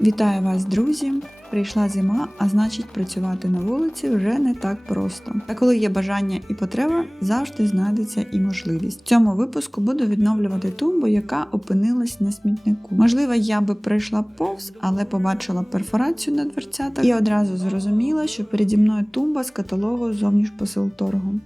Вітаю вас, друзі! Прийшла зима, а значить працювати на вулиці вже не так просто. Та коли є бажання і потреба, завжди знайдеться і можливість. В цьому випуску буду відновлювати тумбу, яка опинилась на смітнику. Можливо, я би пройшла повз, але побачила перфорацію на дверцятах і одразу зрозуміла, що переді мною тумба з каталогу зовніш посилторгу.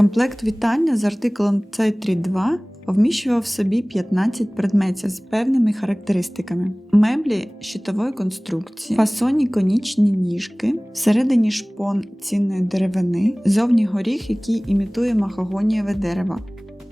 Комплект вітання з артикулом C32 вміщував в собі 15 предметів з певними характеристиками: меблі щитової конструкції, фасонні конічні ніжки, всередині шпон цінної деревини, зовні горіх, який імітує махагонієве дерево,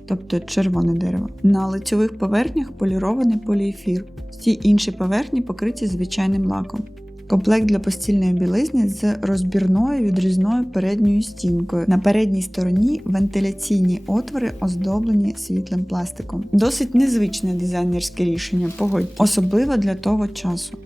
тобто червоне дерево. На лицьових поверхнях полірований поліефір. Всі інші поверхні покриті звичайним лаком. Комплект для постільної білизни з розбірною відрізною передньою стінкою. На передній стороні вентиляційні отвори оздоблені світлим пластиком. Досить незвичне дизайнерське рішення, погодьте, особливо для того часу.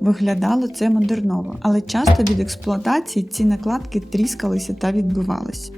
Виглядало це модерново, але часто від експлуатації ці накладки тріскалися та відбивались.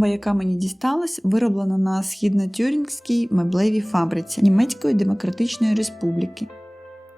Тумба, яка мені дісталась, вироблена на східно-тюрінгській меблевій фабриці Німецької Демократичної Республіки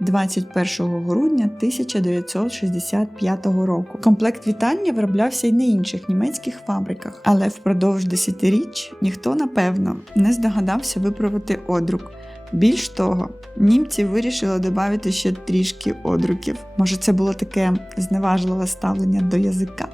21 грудня 1965 року. Комплект вітальні вироблявся й на інших німецьких фабриках, але впродовж десятиріч ніхто напевно не здогадався виправити одрук. Більш того, німці вирішили додати ще трішки одруків. Може, це було таке зневажливе ставлення до язика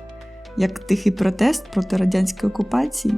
як тихий протест проти радянської окупації?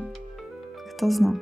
Хто знає.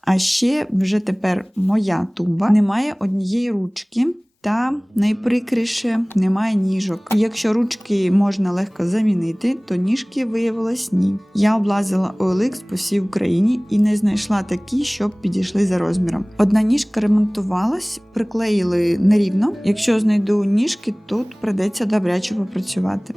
А ще вже тепер моя тумба не має однієї ручки. Та найприкріше немає ніжок. Якщо ручки можна легко замінити, то ніжки виявилось ні. Я облазила OLX по всій Україні і не знайшла такі, щоб підійшли за розміром. Одна ніжка ремонтувалась, приклеїли нерівно. Якщо знайду ніжки, тут придеться добряче попрацювати.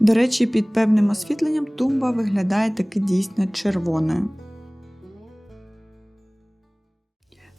До речі, під певним освітленням тумба виглядає таки дійсно червоною.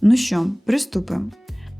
Ну що, приступимо.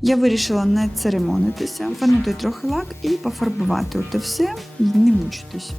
Я вирішила не церемонитися, фанути трохи лак і пофарбувати оте все і не мучитись.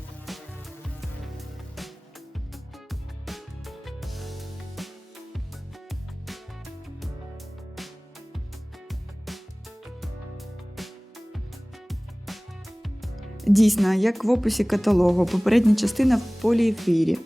Дійсно, як в описі каталогу, попередня частина в поліефірі.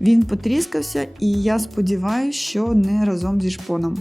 Він потріскався, і я сподіваюся, що не разом зі шпоном.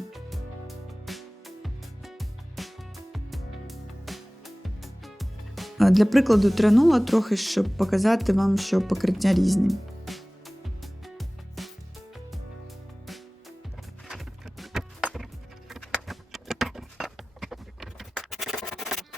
Для прикладу тренула трохи, щоб показати вам, що покриття різні.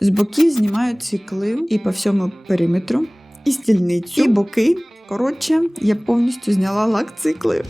З боків знімаю цикли і по всьому периметру, і стільницю, і боки. Коротше, я повністю зняла лак цикли,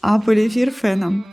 а поліефір феном.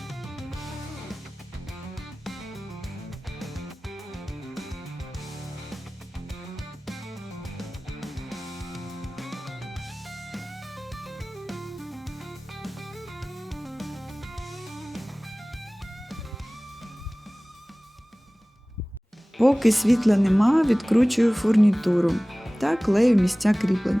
Поки світла нема, відкручую фурнітуру та клею місця кріплень.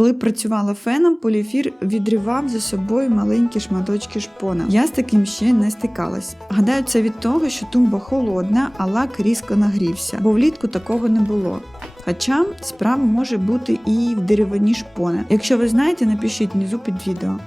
Коли працювала феном, поліефір відривав за собою маленькі шматочки шпона. Я з таким ще не стикалась. Гадаю, це від того, що тумба холодна, а лак різко нагрівся, бо влітку такого не було. Хоча справа може бути і в деревині шпони. Якщо ви знаєте, напишіть внизу під відео.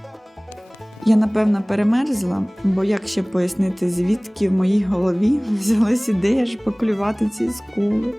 Я напевно перемерзла, бо як ще пояснити, звідки в моїй голові взялась ідея шпаклювати ці скули.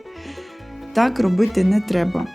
Так робити не треба.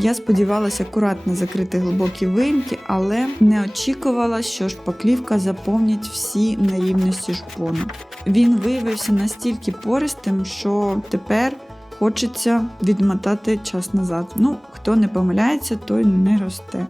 Я сподівалася акуратно закрити глибокі виїмки, але не очікувала, що шпаклівка заповнить всі нерівності шпону. Він виявився настільки пористим, що тепер хочеться відмотати час назад. Ну, хто не помиляється, той не росте.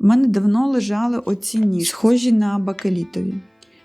В мене давно лежали оці ніж, схожі на бакелітові.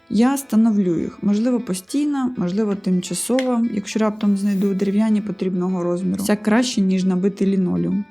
Я становлю їх, можливо, постійно, можливо, тимчасово, якщо раптом знайду дерев'яні потрібного розміру. Це краще, ніж набити лінолеум.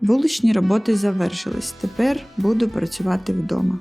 Вуличні роботи завершились. Тепер буду працювати вдома.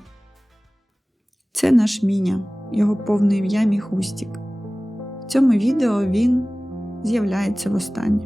Це наш міня, його повне ім'я Міхустік. В цьому відео він з'являється востаннє.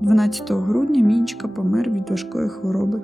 12 грудня Мінчика помер від важкої хвороби.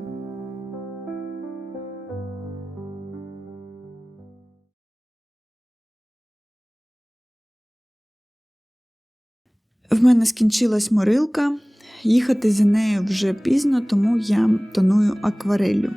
В мене скінчилась морилка. Їхати за нею вже пізно, тому я тоную аквареллю.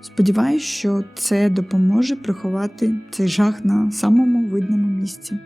Сподіваюсь, що це допоможе приховати цей жах на самому видному місці.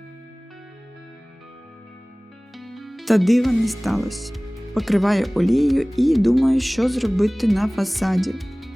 Та дива не сталося. Покриваю олією і думаю, що зробити на фасаді.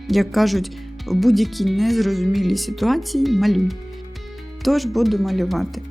Як кажуть, в будь-якій незрозумілій ситуації малюй. Тож буду малювати.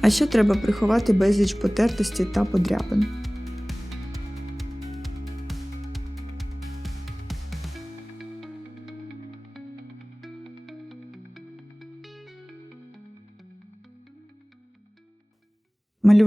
А ще треба приховати безліч потертості та подряпин.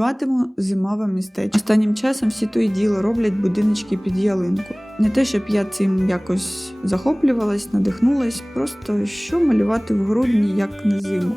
Малюватиму зимове містечко. Останнім часом всі то і діло роблять будиночки під ялинку. Не те, щоб я цим якось захоплювалась, надихнулась, просто що малювати в грудні, як на зиму.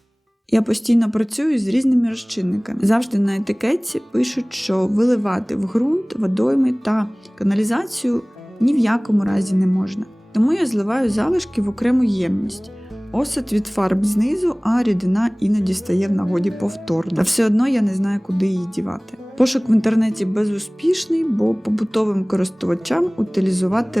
Я постійно працюю з різними розчинниками. Завжди на етикетці пишуть, що виливати в ґрунт, водойми та каналізацію ні в якому разі не можна. Тому я зливаю залишки в окрему ємність. Осад від фарб знизу, а рідина іноді стає в нагоді повторно. Та все одно я не знаю, куди її дівати. Пошук в інтернеті безуспішний, бо побутовим користувачам утилізувати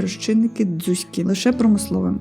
розчинники дзузькі лише промисловим.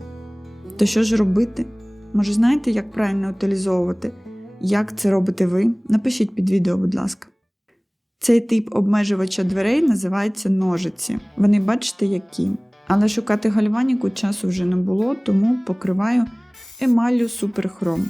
То що ж робити? Може, знаєте, як правильно утилізовувати? Як це робите ви? Напишіть під відео, будь ласка. Цей тип обмежувача дверей називається ножиці. Вони бачите які. Але шукати гальваніку часу вже не було, тому покриваю емаллю суперхром.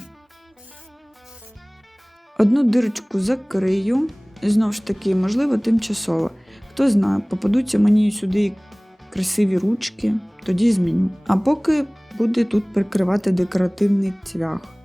Одну дирочку закрию, знову ж таки, можливо, тимчасово. Хто знає, попадуться мені сюди красиві ручки, тоді зміню. А поки буде тут прикривати декоративний цвях.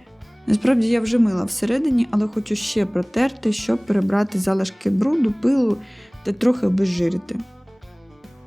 Насправді я вже мила всередині, але хочу ще протерти, щоб перебрати залишки бруду, пилу та трохи обезжирити.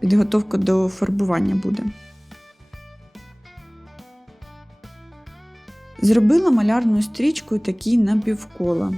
Підготовка до фарбування буде. Зробила малярною стрічкою такі напівкола.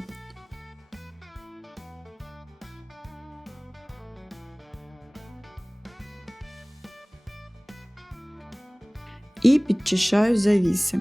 І підчищаю завіси.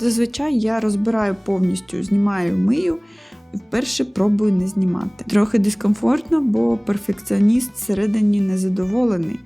Зазвичай я розбираю повністю, знімаю мию і вперше пробую не знімати. Трохи дискомфортно, бо перфекціоніст всередині незадоволений.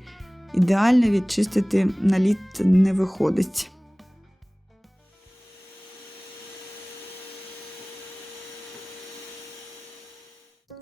ідеально відчистити наліт не виходить.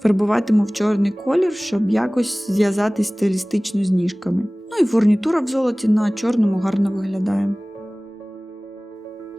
Фарбуватиму в чорний колір, щоб якось зв'язати стилістично з ніжками. Ну і фурнітура в золоті на чорному гарно виглядає.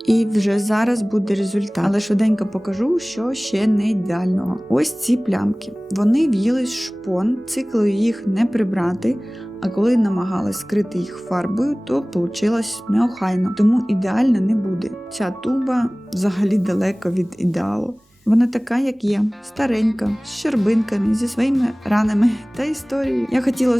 І вже зараз буде результат. Але швиденько покажу, що ще не ідеального. Ось ці плямки. Вони в'їлись в шпон, циклою їх не прибрати. А коли намагалась скрити їх фарбою, то вийшло неохайно, тому ідеально не буде. Ця туба взагалі далеко від ідеалу. Вона така, як є, старенька, з щербинками, зі своїми ранами та історією. Я хотіла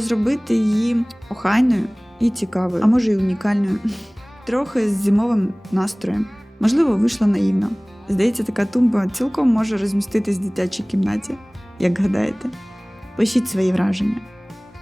зробити її охайною і цікавою, а може й унікальною, трохи з зимовим настроєм. Можливо, вийшло наївно. Здається, така тумба цілком може розміститись в дитячій кімнаті, як гадаєте. Пишіть свої враження.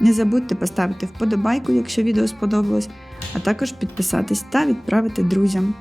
Не забудьте поставити вподобайку, якщо відео сподобалось, а також підписатись та відправити друзям.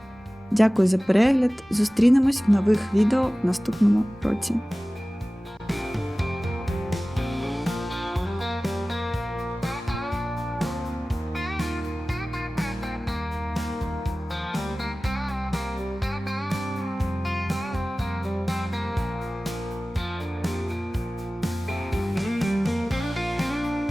Дякую за перегляд. Зустрінемось в нових відео в наступному році.